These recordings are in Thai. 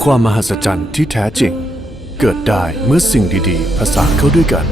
ความมหัศจรรย์ที่แท้จริง เกิดได้เมื่อสิ่งดีๆผสานเข้าด้วยกัน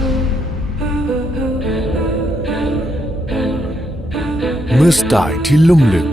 เมื่อสไตล์ที่ลุ่มลึก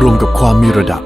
รวมกับความมีระดับ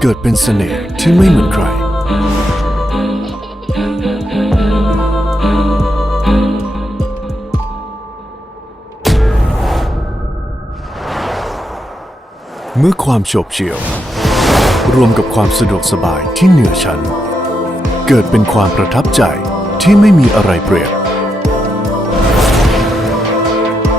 เกิดเป็นเสน่ห์ที่ไม่เหมือนใคร เมื่อความโฉบเฉี่ยว รวมกับความสะดวกสบายที่เหนือชั้น เกิดเป็นความประทับใจที่ไม่มีอะไรเปรียบ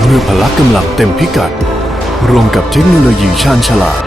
เมื่อพละกำลังเต็มพิกัด รวมกับเทคโนโลยีชาญฉลาด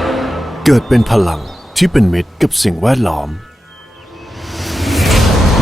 เกิดเป็นพลังที่เป็นมิตรกับสิ่งแวดล้อม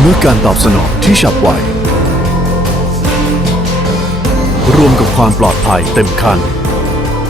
เมื่อการตอบสนองที่ฉับไว วมกับความปลอดภัยเต็มคัน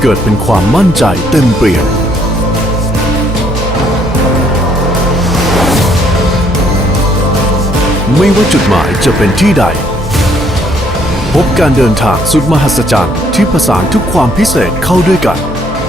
เกิดเป็นความมั่นใจเต็มเปี่ยมไม่ว่าจุดหมายจะเป็นที่ใด พบการเดินทางสุดมหัศจรรย์ที่ผสานทุกความพิเศษเข้าด้วยกัน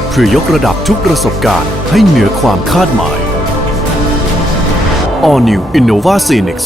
เพื่อยกระดับทุกประสบการณ์ให้เหนือความคาดหมาย All New Innova Scenics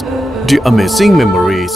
The Amazing Memories